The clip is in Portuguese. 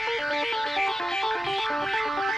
フフフフフ。